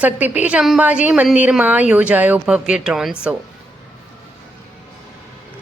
શક્તિપીઠ અંબાજી મંદિરમાં યોજાયો ભવ્ય ડ્રોન શો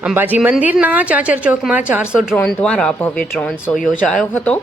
અંબાજી મંદિરના ચાચર ચોકમાં ચારસો ડ્રોન દ્વારા ભવ્ય ડ્રોન શો યોજાયો હતો.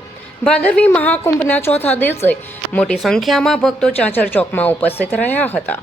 ભાદરવી મહાકુંભના ચોથા દિવસે મોટી સંખ્યામાં ભક્તો ચાચર ચોકમાં ઉપસ્થિત રહ્યા હતા.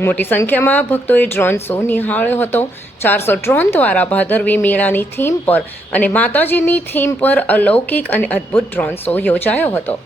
મોટી સંખ્યામાં ભક્તોએ ડ્રોન શો નિહાળ્યો હતો. ચારસો ડ્રોન દ્વારા ભાદરવી મેળાની થીમ પર અને માતાજીની થીમ પર અલૌકિક અને અદ્ભુત ડ્રોન શો યોજાયો હતો.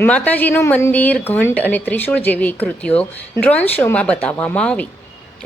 માતાજીનું મંદિર, ઘંટ અને ત્રિશૂળ જેવી કૃતિઓ ડ્રોન શોમાં બતાવવામાં આવી.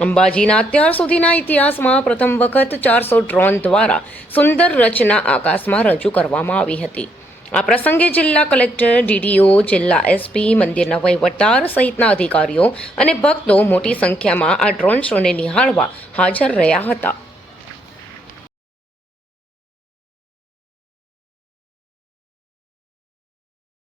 અંબાજીના અત્યાર સુધીના ઇતિહાસમાં પ્રથમ વખત ચારસો ડ્રોન દ્વારા સુંદર રચના આકાશમાં રજૂ કરવામાં આવી હતી. આ પ્રસંગે જિલ્લા કલેક્ટર, ડીડીઓ, જિલ્લા એસપી, મંદિરના વહીવટદાર સહિતના અધિકારીઓ અને ભક્તો મોટી સંખ્યામાં આ ડ્રોન શોને નિહાળવા હાજર રહ્યા હતા.